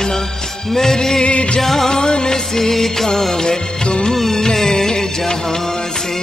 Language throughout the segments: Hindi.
जाना मेरी जान सीखा है तुमने जहाँ से।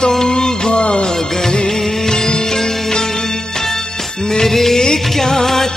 तुम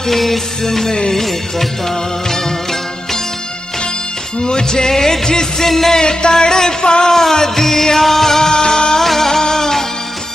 थी इसमें खता मुझे जिसने तड़पा दिया,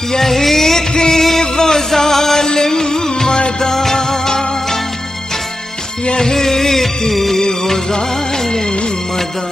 यही थी वो जालिम मदा। यही थी वो जालिम मदा।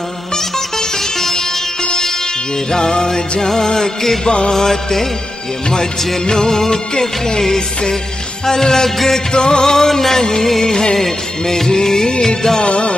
ये राजा की बातें, ये मजनू के कैसे अलग तो नहीं है मेरी दास्ता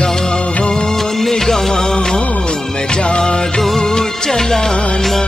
निगाहों निगाहों में जादू चलाना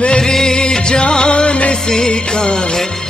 मेरी जान सीखा है?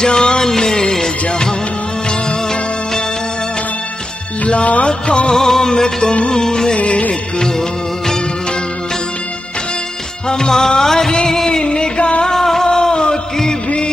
जाने जहाँ लाखों में तुम एक हमारी निगाहों की भी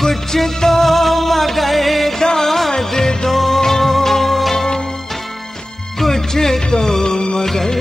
कुछ तो मगर दाद दो। कुछ तो मगर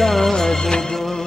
दाद दो।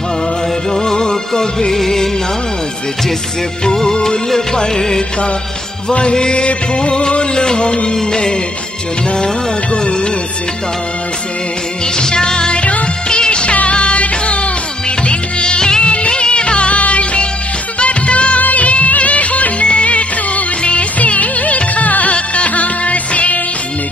बहारों को भी नाज जिस फूल पर था वही फूल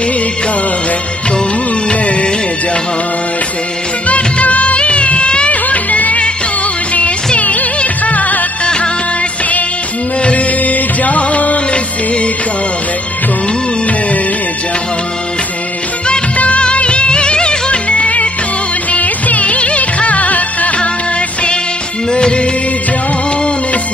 जान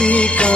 किसी का